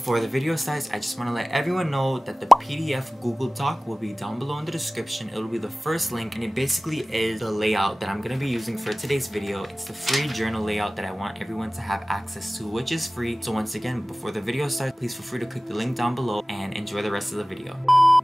before the video starts, I just want to let everyone know that the PDF Google Doc will be down below in the description. It'll be the first link and it basically is the layout that I'm going to be using for today's video. It's the free journal layout that I want everyone to have access to, which is free. So once again, before the video starts, please feel free to click the link down below and enjoy the rest of the video.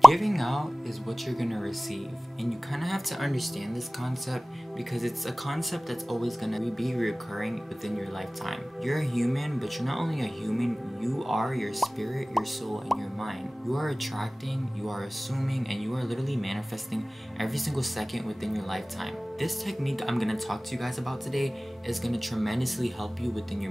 Giving out is what you're going to receive and you kind of have to understand this concept because it's a concept that's always going to be recurring within your lifetime. You're a human, but you're not only a human, you are your spirit, your soul, and your mind. You are attracting, you are assuming, and you are literally manifesting every single second within your lifetime. This technique I'm going to talk to you guys about today is going to tremendously help you within your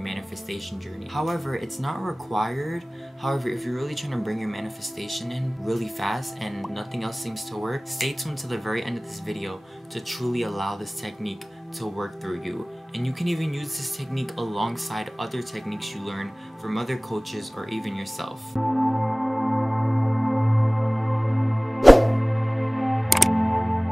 manifestation journey. However, it's not required. However, if you're really trying to bring your manifestation in really fast and nothing else seems to work, stay tuned to the very end of this video to truly allow this technique to work through you. And you can even use this technique alongside other techniques you learn from other coaches or even yourself.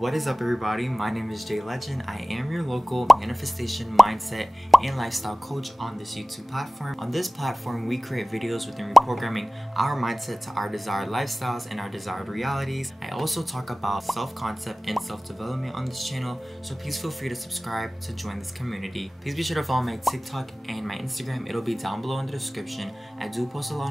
What is up everybody? My name is Jay Legend. I am your local manifestation mindset and lifestyle coach on this YouTube platform. On this platform, we create videos within reprogramming our mindset to our desired lifestyles and our desired realities. I also talk about self-concept and self-development on this channel, so please feel free to subscribe to join this community. Please be sure to follow my TikTok and my Instagram. It'll be down below in the description. I do post a lot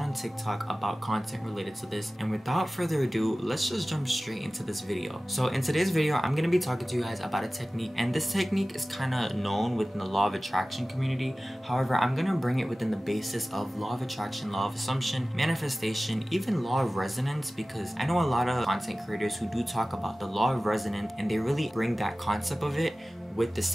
on TikTok about content related to this. And without further ado, let's just jump straight into this video. So in today's video, video, I'm going to be talking to you guys about a technique and this technique is kind of known within the law of attraction community. However, I'm going to bring it within the basis of law of attraction, law of assumption, manifestation, even law of resonance because I know a lot of content creators who do talk about the law of resonance and they really bring that concept of it with this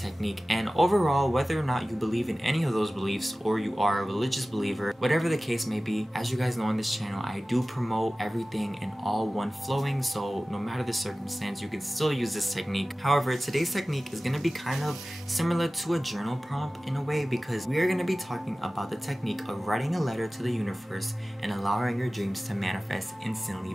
technique and overall whether or not you believe in any of those beliefs or you are a religious believer whatever the case may be as you guys know on this channel I do promote everything in all one flowing so no matter the circumstance you can still use this technique. However today's technique is going to be kind of similar to a journal prompt in a way because we are going to be talking about the technique of writing a letter to the universe and allowing your dreams to manifest instantly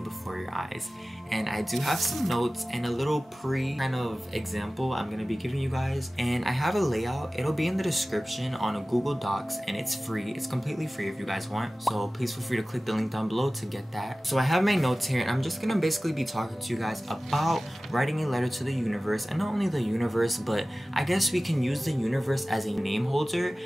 before your eyes and I do have some notes and a little pre kind of example I'm going to be giving you guys. And I have a layout. It'll be in the description on a Google Docs and it's free. It's completely free if you guys want. So please feel free to click the link down below to get that. So I have my notes here and I'm just gonna basically be talking to you guys about writing a letter to the universe. And not only the universe but I guess we can use the universe as a name holder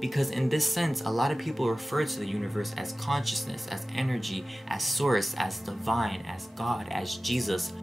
because in this sense a lot of people refer to the universe as consciousness as energy as source as divine as God as Jesus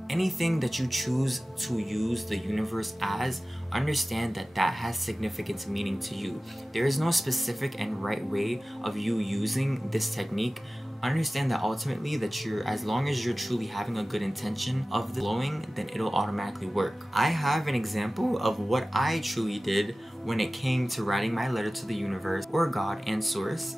anything that you choose to use the universe as understand that that has significant meaning to you. There is no specific and right way of you using this technique. Understand that ultimately that you're as long as you're truly having a good intention of the blowing, then it'll automatically work. I have an example of what I truly did when it came to writing my letter to the universe or God and source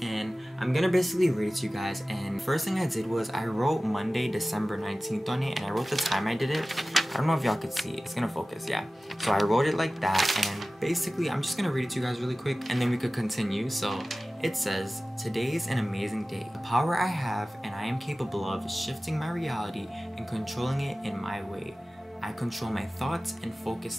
and I'm gonna basically read it to you guys and first thing I did was I wrote Monday December 19th on it and I wrote the time I did it. I don't know if y'all could see it's gonna focus yeah. So I wrote it like that and basically I'm just gonna read it to you guys really quick and then we could continue. So it says, Today is an amazing day. The power I have and I am capable of shifting my reality and controlling it in my way. I control my thoughts and focus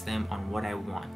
them on what I want.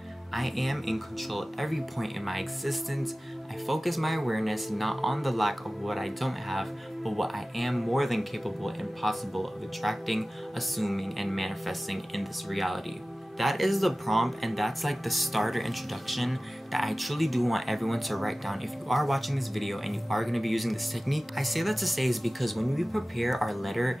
I am in control every point in my existence. I focus my awareness not on the lack of what I don't have, but what I am more than capable and possible of attracting, assuming, and manifesting in this reality. That is the prompt and that's like the starter introduction that I truly do want everyone to write down if you are watching this video and you are going to be using this technique. I say that to say is because when we prepare our letter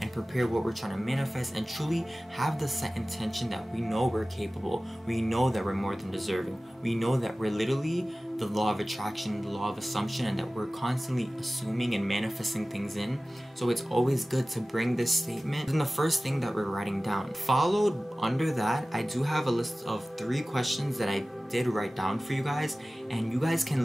and prepare what we're trying to manifest and truly have the set intention that we know we're capable, we know that we're more than deserving, we know that we're literally the law of attraction, the law of assumption, and that we're constantly assuming and manifesting things in. So it's always good to bring this statement in the first thing that we're writing down. Followed under that, I do have a list of three questions that I did write down for you guys and you guys can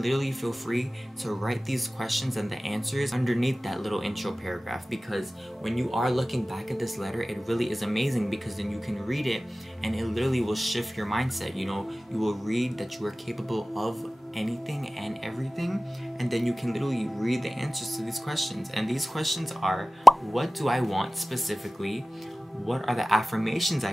literally feel free to write these questions and the answers underneath that little intro paragraph because when you are looking back at this letter it really is amazing because then you can read it and it literally will shift your mindset you know? You will read that you are capable of anything and everything and then you can literally read the answers to these questions. And these questions are what do I want specifically what are the affirmations I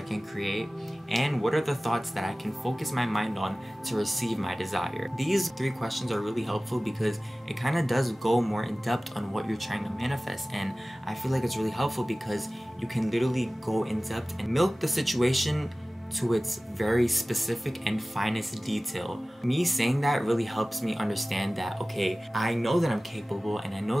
can create, and what are the thoughts that I can focus my mind on to receive my desire. These three questions are really helpful because it kind of does go more in depth on what you're trying to manifest, and I feel like it's really helpful because you can literally go in depth and milk the situation to its very specific and finest detail. Me saying that really helps me understand that, okay, I know that I'm capable and I know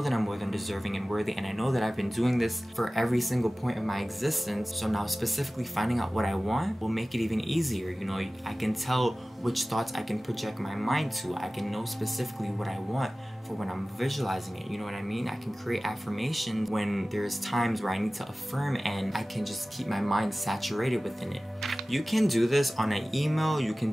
that I'm more than deserving and worthy and I know that I've been doing this for every single point of my existence. So now specifically finding out what I want will make it even easier. You know, I can tell which thoughts I can project my mind to. I can know specifically what I want for when I'm visualizing it. You know what I mean? I can create affirmations when there's times where I need to affirm and I can just keep my mind saturated within it. You can do this on an email, you can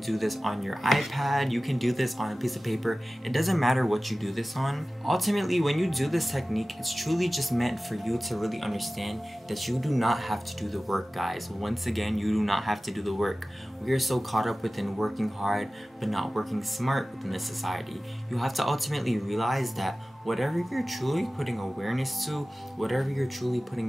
do this on your iPad, you can do this on a piece of paper. It doesn't matter what you do this on. Ultimately, when you do this technique, it's truly just meant for you to really understand that you do not have to do the work, guys. Once again, you do not have to do the work. We are so caught up within working hard, but not working smart within this society. You have to ultimately realize that whatever you're truly putting awareness to, whatever you're truly putting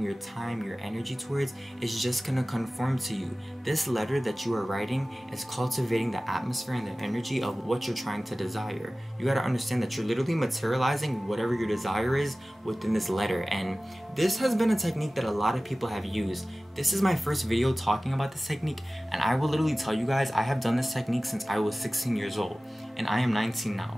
your time, your energy towards, is just gonna conform to you. This letter that you are writing is cultivating the atmosphere and the energy of what you're trying to desire. You gotta understand that you're literally materializing whatever your desire is within this letter. And this has been a technique that a lot of people have used. This is my first video talking about this technique, and I will literally tell you guys I have done this technique since I was 16 years old, and I am 19 now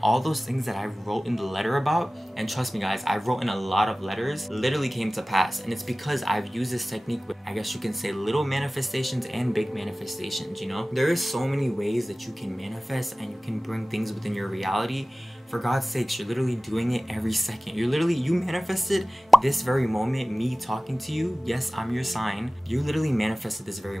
all those things that I wrote in the letter about, and trust me guys, I wrote in a lot of letters, literally came to pass. And it's because I've used this technique with, I guess you can say little manifestations and big manifestations, you know? There is so many ways that you can manifest and you can bring things within your reality for God's sakes, you're literally doing it every second. You're literally, you manifested this very moment, me talking to you. Yes, I'm your sign. You literally manifested this very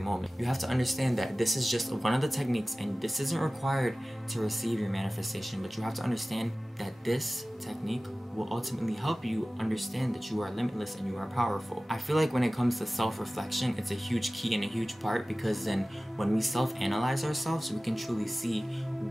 moment. You have to understand that this is just one of the techniques and this isn't required to receive your manifestation, but you have to understand that this technique will ultimately help you understand that you are limitless and you are powerful. I feel like when it comes to self-reflection, it's a huge key and a huge part because then when we self-analyze ourselves, we can truly see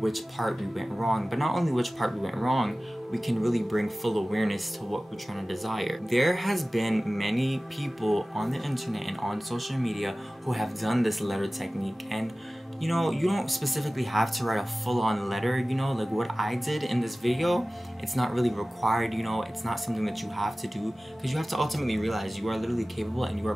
which part we went wrong, but not only which part we went wrong, we can really bring full awareness to what we're trying to desire. There has been many people on the internet and on social media who have done this letter technique and you know, you don't specifically have to write a full-on letter, you know, like what I did in this video, it's not really required, you know, it's not something that you have to do because you have to ultimately realize you are literally capable and you are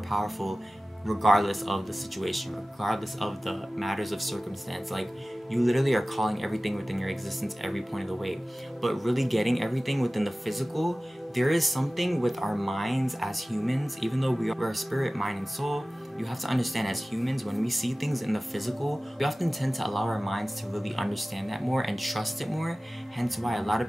powerful regardless of the situation, regardless of the matters of circumstance. Like, you literally are calling everything within your existence every point of the way. But really getting everything within the physical, there is something with our minds as humans, even though we are spirit, mind, and soul, you have to understand as humans, when we see things in the physical, we often tend to allow our minds to really understand that more and trust it more. Hence why a lot of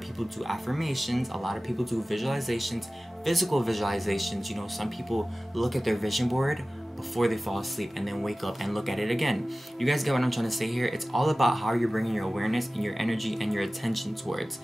people do affirmations, a lot of people do visualizations, physical visualizations. You know, some people look at their vision board before they fall asleep and then wake up and look at it again. You guys get what I'm trying to say here? It's all about how you're bringing your awareness and your energy and your attention towards.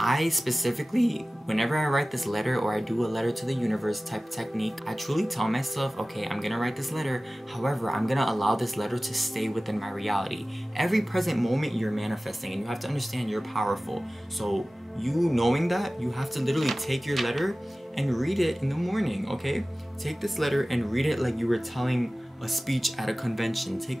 I specifically, whenever I write this letter or I do a letter to the universe type technique, I truly tell myself, okay, I'm gonna write this letter. However, I'm gonna allow this letter to stay within my reality. Every present moment you're manifesting and you have to understand you're powerful. So you knowing that, you have to literally take your letter and read it in the morning, okay? Take this letter and read it like you were telling a speech at a convention. Take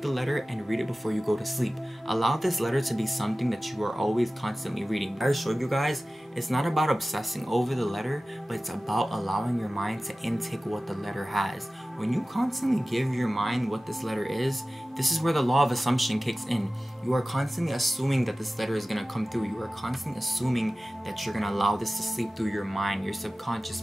the letter and read it before you go to sleep. Allow this letter to be something that you are always constantly reading. I showed you guys, it's not about obsessing over the letter, but it's about allowing your mind to intake what the letter has. When you constantly give your mind what this letter is, this is where the law of assumption kicks in. You are constantly assuming that this letter is going to come through. You are constantly assuming that you're going to allow this to sleep through your mind, your subconscious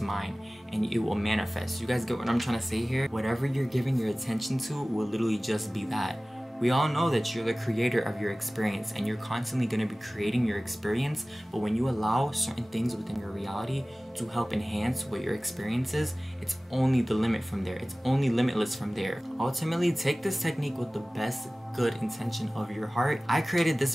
mind, and it will manifest. You guys get what I'm trying to say here? Whatever you're giving your attention to will literally just be that. We all know that you're the creator of your experience and you're constantly going to be creating your experience, but when you allow certain things within your reality to help enhance what your experience is, it's only the limit from there. It's only limitless from there. Ultimately, take this technique with the best good intention of your heart. I created this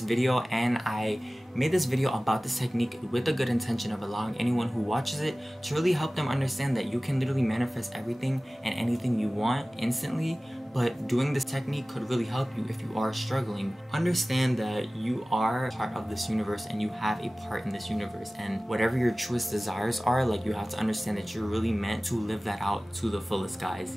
video and I made this video about this technique with the good intention of allowing anyone who watches it to really help them understand that you can literally manifest everything and anything you want instantly but doing this technique could really help you if you are struggling. Understand that you are part of this universe and you have a part in this universe and whatever your truest desires are, like you have to understand that you're really meant to live that out to the fullest guys.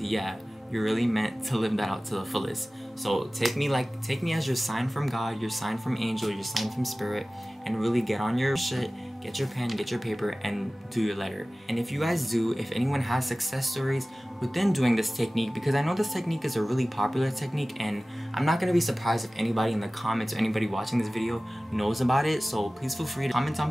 Yeah, you're really meant to live that out to the fullest. So take me like take me as your sign from God, your sign from angel, your sign from spirit, and really get on your shit, get your pen, get your paper, and do your letter. And if you guys do, if anyone has success stories within doing this technique, because I know this technique is a really popular technique, and I'm not gonna be surprised if anybody in the comments or anybody watching this video knows about it. So please feel free to comment down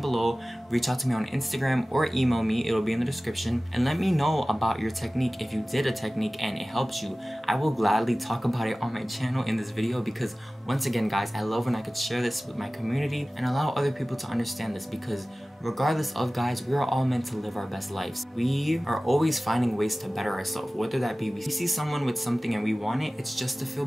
below, reach out to me on Instagram or email me, it'll be in the description, and let me know about your technique if you did a technique and it helped you. I will gladly talk about it on my channel in this video because once again guys, I love when I could share this with my community and allow other people to understand this because regardless of guys, we are all meant to live our best lives. We are always finding ways to better ourselves, whether that be we see someone with something and we want it, it's just to feel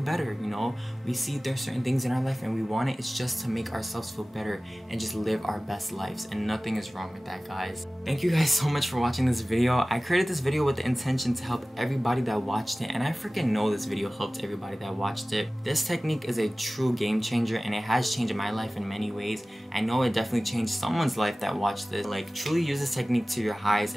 better, you know? We see there's certain things in our life and we want it, it's just to make ourselves feel better and just live our best lives and nothing is wrong with that guys. Thank you guys so much for watching this video. I created this video with the intention to help everybody that watched it and I freaking know this video helped everybody that watched it. This technique is a true game changer and it has changed my life in many ways. I know it definitely changed someone's life that watch this. Like truly use this technique to your highest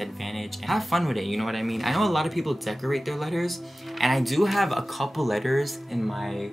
advantage and have fun with it, you know what I mean? I know a lot of people decorate their letters and I do have a couple letters in my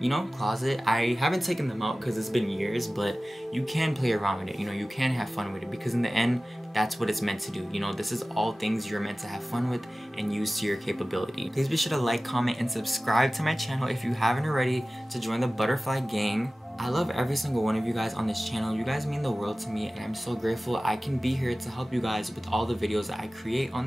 you know, closet. I haven't taken them out because it's been years, but you can play around with it. You know, you can have fun with it because in the end, that's what it's meant to do. You know, this is all things you're meant to have fun with and use to your capability. Please be sure to like, comment, and subscribe to my channel if you haven't already to join the Butterfly Gang. I love every single one of you guys on this channel. You guys mean the world to me and I'm so grateful I can be here to help you guys with all the videos that I create on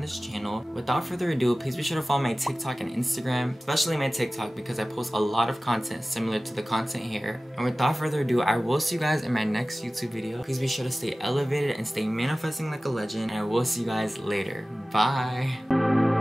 this channel. Without further ado, please be sure to follow my TikTok and Instagram, especially my TikTok because I post a lot of content similar to the content here. And without further ado, I will see you guys in my next YouTube video. Please be sure to stay elevated and stay manifesting like a legend and I will see you guys later. Bye!